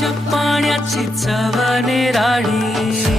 पाण्याची चव राडी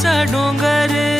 ऊंचा डोंगर